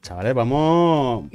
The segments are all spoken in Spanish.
Chavales, vamos...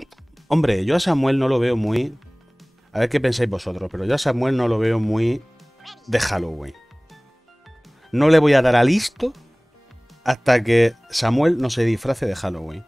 Hombre, yo a Samuel no lo veo muy... A ver qué pensáis vosotros, pero yo a Samuel no lo veo muy de Halloween. No le voy a dar a listo hasta que Samuel no se disfrace de Halloween.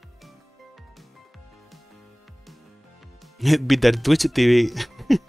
Bitter Twitch TV.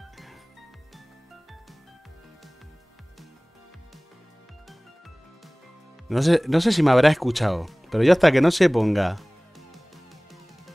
no, sé, no sé si me habrá escuchado, pero yo hasta que no se ponga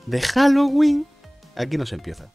de Halloween, aquí no se empieza.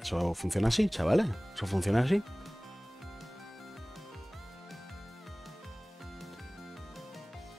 Eso funciona así, chavales. Eso funciona así.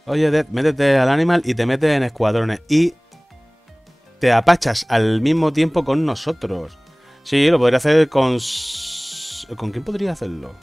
Oye, Dead, métete al animal y te metes en escuadrones. Y te apachas al mismo tiempo con nosotros. Sí, lo podría hacer con... ¿Con quién podría hacerlo?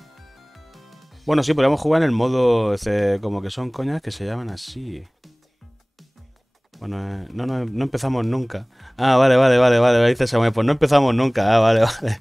Bueno, sí, podríamos jugar en el modo... Como que son coñas que se llaman así. Bueno, eh, no, no, no empezamos nunca. Ah, vale, vale, vale, vale, dice Samuel. Pues no empezamos nunca. Ah, vale, vale.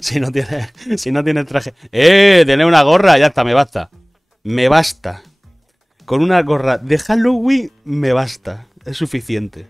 si no tiene, si no tiene traje. ¡Eh! Tiene una gorra, ya está, me basta. Me basta. Con una gorra de Halloween me basta. Es suficiente.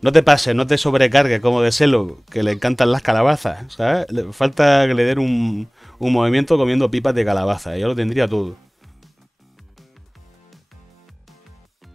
No te pases, no te sobrecargues como de Selo, que le encantan las calabazas, ¿sabes? Falta que le den un, un movimiento comiendo pipas de calabaza. Yo lo tendría todo.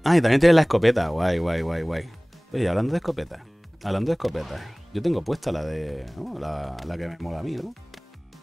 Ah, y también tiene la escopeta. Guay, guay, guay, guay. Oye, hablando de escopeta. Hablando de escopeta. Yo tengo puesta la de... La, la, que me mola a mí, ¿no?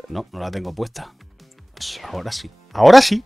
No, no la tengo puesta. Pues ahora sí. Ahora sí.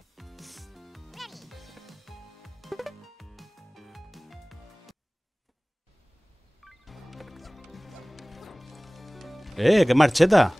¡Eh! ¡Qué marcheta!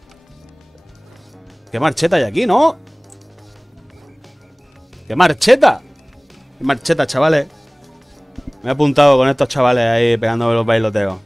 ¡Qué marcheta hay aquí, ¿no? ¡Qué marcheta! ¡Qué marcheta, chavales! Me he apuntado con estos chavales ahí pegándome los bailoteos.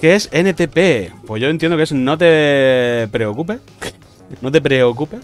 ¿Qué es NTP? Pues yo entiendo que es no te preocupes. no te preocupes.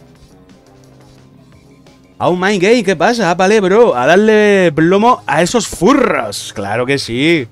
Oh my gay, ¿qué pasa? Vale, bro, a darle plomo a esos furros. Claro que sí.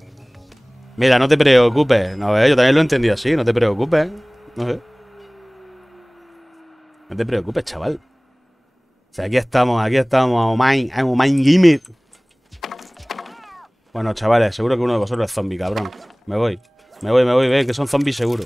Mira, no te preocupes. No, yo también lo he entendido así, no te preocupes. No sé. No te preocupes, chaval. O sea, aquí estamos, aquí estamos. Oh my, oh my Bueno, chavales, seguro que uno de vosotros es zombie, cabrón. Me voy. Me voy, me voy, ven, que son zombies seguro.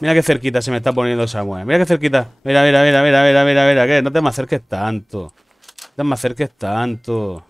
Mira qué cerquita se me está poniendo Samuel. Mira qué cerquita. Mira, mira, mira, mira, mira, mira, mira. No te me acerques tanto. No te me acerques tanto.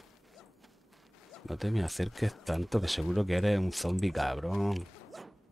No te me acerques tanto, que seguro que eres un zombie, cabrón.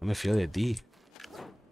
No me fío de ti.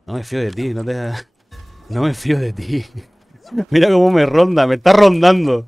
No me fío de ti, no te... No me fío de ti. Mira cómo me ronda, me está rondando.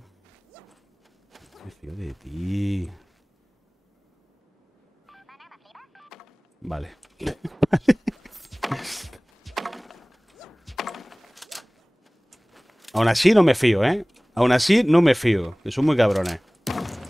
No me fío de ti. Vale. Aún así no me fío, ¿eh? Aún así no me fío. Que son muy cabrones.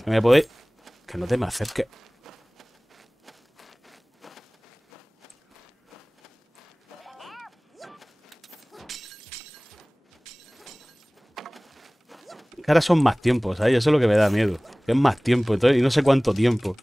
Que me podéis... Que no te me acerques. Que ahora son más tiempos, ¿sabes? Eso es lo que me da miedo. Que es más tiempo, y no sé cuánto tiempo.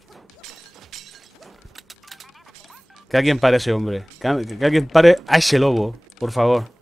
Que alguien pare ese hombre. Que, alguien pare a ese lobo, por favor.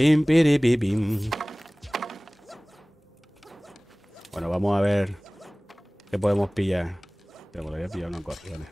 Pim, piri, pim. Bueno, vamos a ver qué podemos pillar. Pero me voy a pillar unos corriones.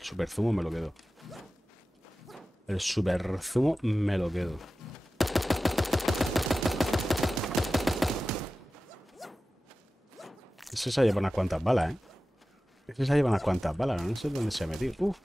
super zumo me lo quedo. El super zumo me lo quedo. Ese se lleva unas cuantas balas, ¿eh? Ese se lleva unas cuantas balas, no sé dónde se ha metido. Uf.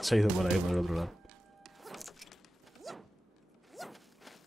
Se ha ido por ahí, por el otro lado.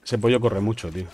Ese pollo corre mucho, tío.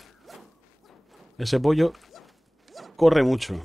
Ese pollo corre mucho.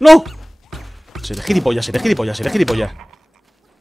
¡No! Se de gilipollas, se de gilipollas, se de gilipollas.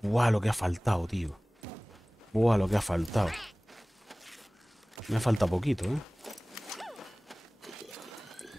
Buah, lo que ha faltado, tío. Buah, lo que ha faltado. Me falta poquito, ¿eh?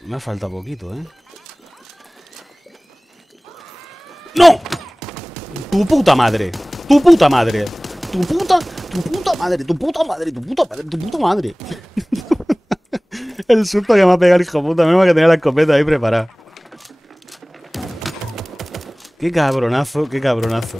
Me falta poquito, ¿eh? ¡No! ¡Tu puta madre! ¡Tu puta madre! ¡Tu puta! ¡Tu puta madre! ¡Tu puta madre! ¡Tu puta madre! ¡Tu puta madre! el susto que me ha pegado el hijo puta. Menos que tenía la escopeta ahí preparada. Qué cabronazo, qué cabronazo.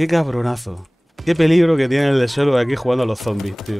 Qué cabronazo. Qué peligro que tiene el de suelo aquí jugando a los zombies, tío.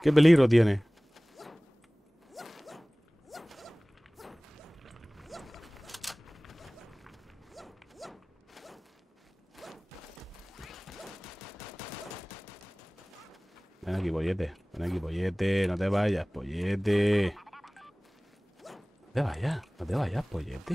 Qué peligro tiene. Ven aquí, pollete. Ven aquí, pollete. No te vayas, pollete. No te vayas. No te vayas, pollete.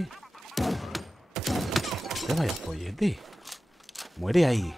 No te vayas, pollete. Muere ahí.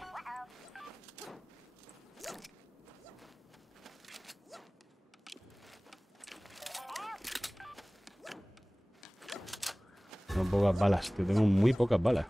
Tengo pocas balas, tío. Tengo muy pocas balas.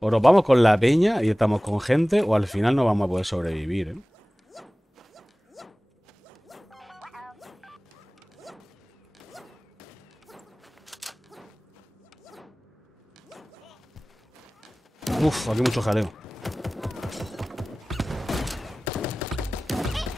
O nos vamos con la peña y estamos con gente, o al final no vamos a poder sobrevivir, ¿eh? Uf, aquí mucho jaleo.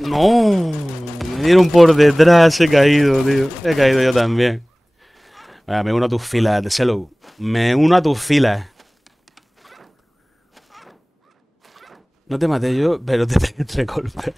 No, me dieron por detrás, he caído, tío. He caído yo también. me uno a tus filas, de Selo. Me uno a tus filas. No te maté yo, pero te pegué tres golpes.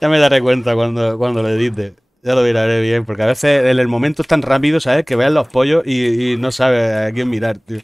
ya me daré cuenta cuando, cuando lo edite. Ya lo miraré bien, porque a veces el momento es tan rápido, ¿sabes? Que vean los pollos y, y no sabes a quién mirar, tío.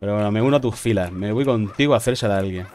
Pero bueno, me uno a tus filas. Me voy contigo a hacérsela a alguien.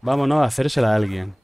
Vámonos a hacérsela a alguien.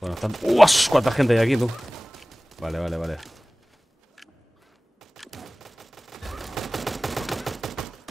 Bueno, están... ¡Uah! ¿Cuánta gente hay aquí, tú? Vale, vale, vale.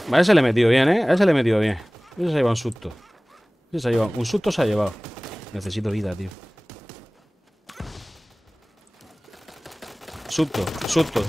Vale, ese le he metido bien, ¿eh? A ese le he metido bien. Ese se ha llevado un susto. Se ha. Un susto se ha llevado. Necesito vida, tío. Susto, susto.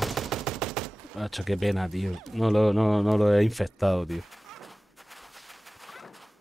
Macho, qué pena, tío. No lo, no, no lo he infectado, tío.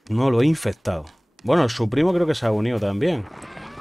No lo he infectado. Bueno, su primo creo que se ha unido también.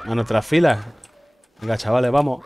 A nuestras filas. Venga, chavales, vamos.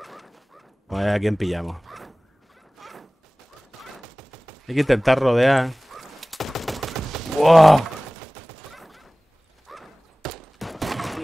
A ver a quién pillamos. Hay que intentar rodear. ¡Wow!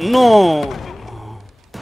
¡No!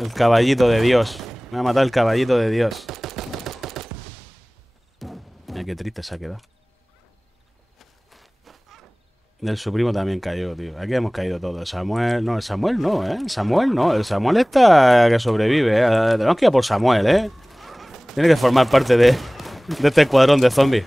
El caballito de Dios. Me ha matado el caballito de Dios. Mira qué triste se ha quedado. El su primo también cayó, tío. Aquí hemos caído todos. Samuel... No, el Samuel no, ¿eh? Samuel no. El Samuel está que sobrevive, ¿eh? Tenemos que ir a por Samuel, ¿eh? Tiene que formar parte de, de este escuadrón de zombies.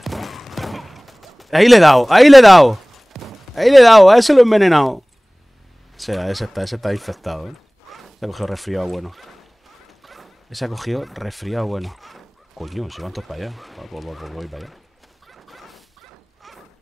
Ahí le he dado, ahí le he dado. Ahí le he dado, a ese lo he envenenado. Sea, ese está, ese está infectado, ¿eh? Se ha cogido resfriado bueno. Ese ha cogido resfriado bueno. Coño, se van todos para allá. Pues, voy para allá.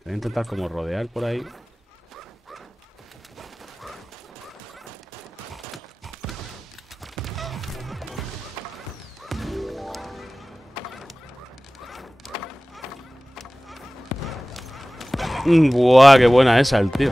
Voy a intentar como rodear por ahí. Mm, buah, qué buena esa el tío.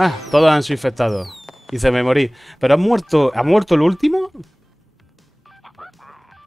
Ah, todos han sido infectados. Y se me morí. ¿Pero ha muerto, ¿ha muerto el último?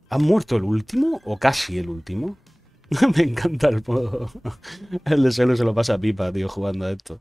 ¿Ha muerto el último? ¿O casi el último? me encanta el modo. el de Selo se lo pasa a pipa, tío, jugando a esto.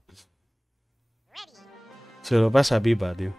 Se lo pasa a pipa, tío.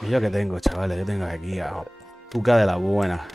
¿Y yo qué tengo, chavales? Yo tengo aquí a Puca de la buena.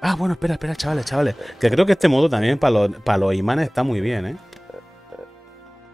Ah, bueno, espera, espera, chavales, chavales. Que creo que este modo también para los, para los imanes está muy bien, ¿eh?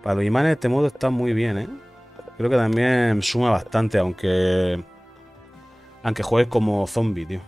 Para los imanes este modo está muy bien, ¿eh? Creo que también suma bastante, aunque... Aunque juegues como zombie, tío.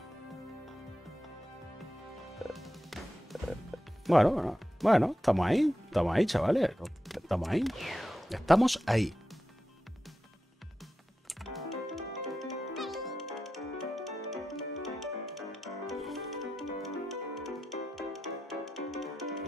Bueno, bueno, bueno, estamos ahí. Estamos ahí, chavales. Estamos ahí. Estamos ahí.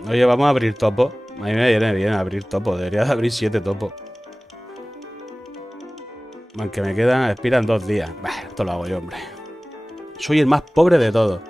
Oye, vamos a abrir topo. A mí me viene bien abrir topo. Debería de abrir siete topos. Aunque me quedan, expiran dos días. Esto lo hago yo, hombre. Soy el más pobre de todos.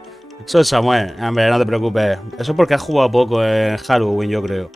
Soy Samuel. Hombre, no te preocupes. Eso es porque has jugado poco en Halloween, yo creo.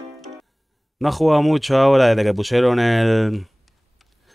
No has jugado mucho ahora desde que pusieron el,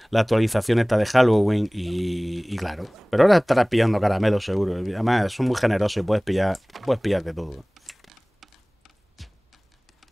la actualización esta de Halloween y, claro. Pero ahora estarás pillando caramelos seguro. Además, son muy generosos y puedes pillar, puedes pillarte todo.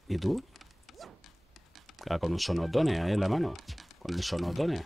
¿Y tú? Ah, con un sonotone ahí en la mano. Con el sonotone.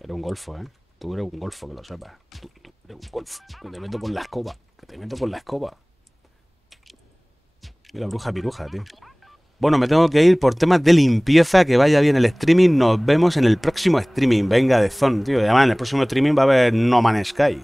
Era un golfo, ¿eh? Tú eres un golfo, que lo sepas. Tú, eres un golfo. Que te meto con la escoba. Que te meto con la escoba. Mira, bruja piruja, tío. Bueno, me tengo que ir por temas de limpieza, que vaya bien el streaming. Nos vemos en el próximo streaming. Venga, de zone, tío. Además, en el próximo streaming va a haber No Man's Sky.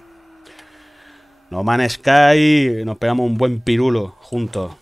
No Man's Sky. Nos pegamos un buen pirulo juntos.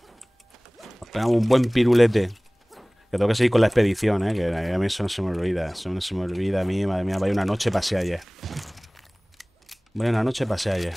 Nos pegamos un buen pirulete. Que tengo que seguir con la expedición, ¿eh? Que a mí eso no se me olvida. Eso no se me olvida a mí. Madre mía, vaya una noche pasé ayer. Vaya una noche pasé.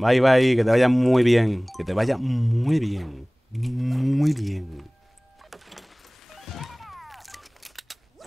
Bye, bye. Que te vaya muy bien. Que te vaya muy bien. Muy bien.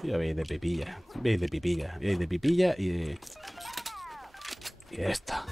Ya veis de pipilla. Veis de pipilla. Veis de pipilla y de... Y esta.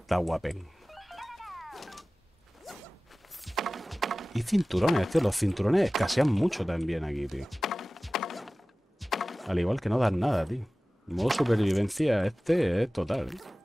Está guapen. Y cinturones, tío. Los cinturones escasean mucho también aquí, tío. Al igual que no dan nada, tío. modo supervivencia este es total, ¿eh?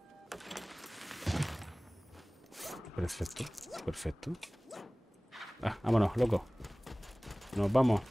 Perfecto, perfecto. Ah, vámonos, loco. Nos vamos.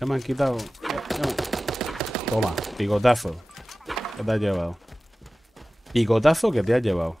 Ya me han quitado. Toma, picotazo. ¿Qué te has llevado? Picotazo que te has llevado.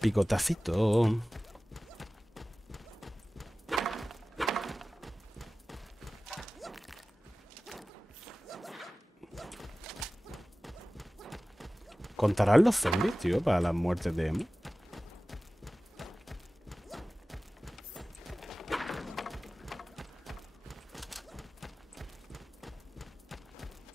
Picotacito. ¿Contarán los zombies, tío, para las muertes de Emo?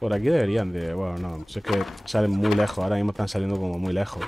Por aquí deberían de... Bueno, no. Si es que salen muy lejos. Ahora mismo están saliendo como muy lejos.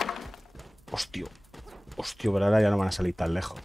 Hostia. Hostia, pero ahora ya no van a salir tan lejos.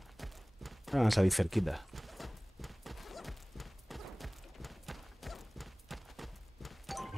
Ahora van a salir cerquita.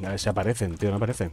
A ver si aparecen, tío, no aparecen.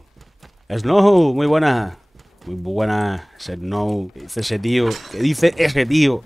Snow, muy buena. Muy buena. Snow. ¿Qué dice ese tío? ¿Qué dice ese tío?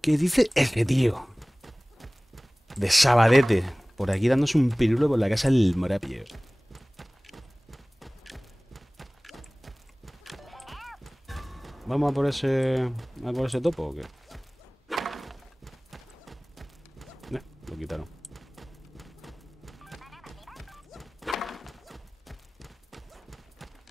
¿Qué dice ese tío? De Sabadete. Por aquí dándose un pirulo por la casa del Morapio. ¿Vamos a por ese. a por ese topo o qué? Eh, lo quitaron.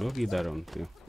Lo quitaron, tío. Le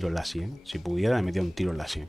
tiro en la 100. Si pudiera, le metía un tiro en la 100.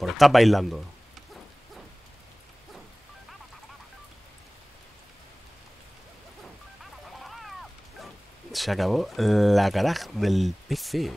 Por estar bailando. Se acabó la carga del PC.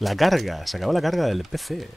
La carga. Se acabó la carga del PC.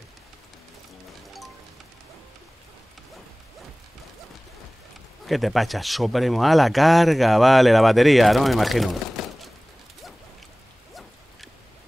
¿Qué te pachas, Supremo? A la carga, vale, la batería, ¿no? Me imagino.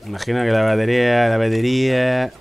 Imagino que la batería, la batería...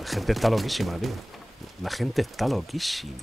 La gente loquísima, tío. La gente está loquísima.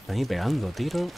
Están ahí pegando tiros.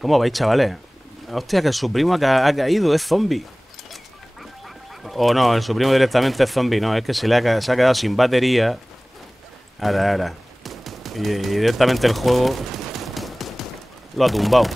¿Cómo vais, chavales? Hostia, que su primo ha, ha caído, es zombie. O no, el su primo directamente es zombie, no, es que se le ha, se ha quedado sin batería. Ahora, ahora. Y, directamente el juego lo ha tumbado.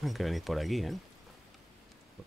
Tienen que venir por aquí, ¿eh?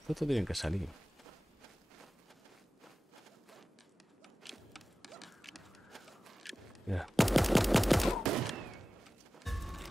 Estos tienen que salir. Ya.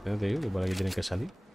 Ya te digo que por aquí tienen que salir.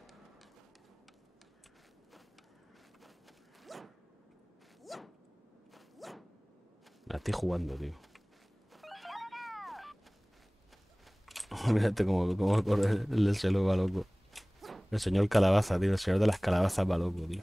Jugando, tío. Mírate cómo, cómo corre el del va loco. El señor calabaza, tío. El señor de las calabazas va loco, tío.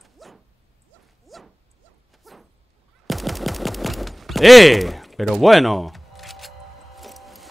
¡Eh! Pero bueno.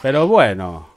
Pero bueno.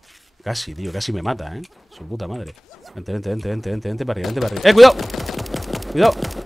Casi, tío. Casi me mata, ¿eh? Su puta madre. Vente, vente, vente, vente, vente, vente para arriba, vente para arriba. ¡Eh, cuidado! ¡Cuidado!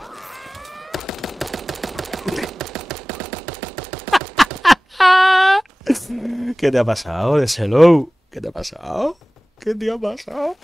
¿Qué te ha pasado, de Hello? ¿Qué te ha pasado? ¿Qué te ha pasado?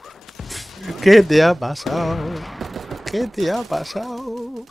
¿Qué te ha pasado? ¿Qué te ha pasado?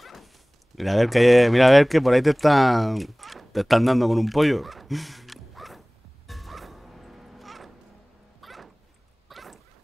Mira a ver que mira a ver que por ahí te están te están dando con un pollo.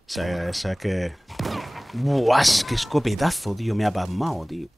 O sea, o sea que ¡Buah! ¡Qué escopetazo, tío! Me ha pasmado, tío.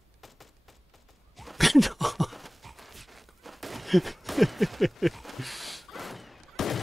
no.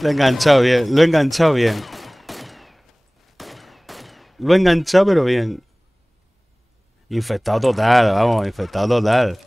Lo he enganchado bien, lo he enganchado bien. Lo he enganchado, pero bien. Infectado total, vamos, infectado total.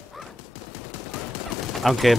Aunque,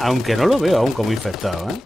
aunque no lo veo aún como infectado, ¿eh?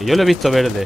Y yo lo he visto verde.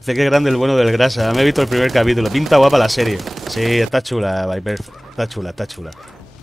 Dice que grande el bueno del grasa. Me he visto el primer capítulo. Pinta guapa la serie. Sí, está chula, Viper. Está chula, está chula.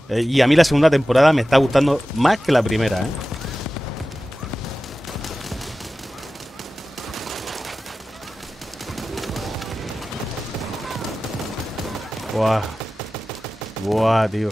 Eh, y a mí la segunda temporada me está gustando más que la primera, ¿eh? Buah. Buah, tío.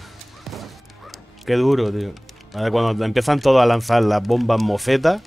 Qué duro, tío. Cuando empiezan todos a lanzar las bombas mofetas.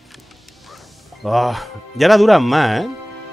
Ah, ya ahora duran más, ¿eh?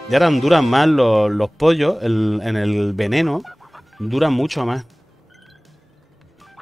Ya ahora duran más los pollos en el veneno. Duran mucho más.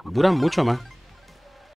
Duran mucho más.